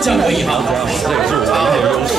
这样可以吗？这也是我的优势。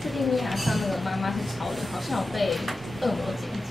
最近米娅上那个妈妈是超人，好像有被恶魔剪辑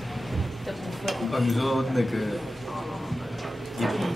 的部分。哦，你说那个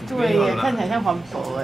对耶，看起来像黄渤哎。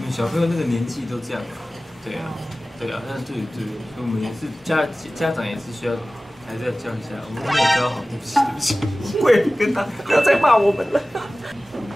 因为小朋友那个年纪都这样嘛，对啊，对啊，但是对对，所以我们也是家家长也是需要还是要教一下，我们没有教好，对不起对不起，会跟他不要再骂我们了。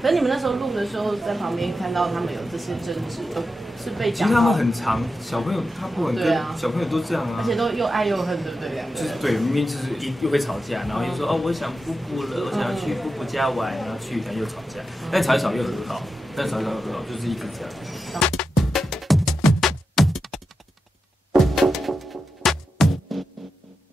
可是你们那时候录的时候，在旁边看到他们有这些争执，都是被讲。其实他们很长，小朋友他不管跟啊小朋友都这样啊，而且都又爱又恨，对不对？两个。就是对，明明就是一又会吵架，然后又说哦，我想姑姑了，我想要去姑姑家玩，然后去，然后又吵架，但吵一吵又和好，但吵一吵又和好，就是一直这样。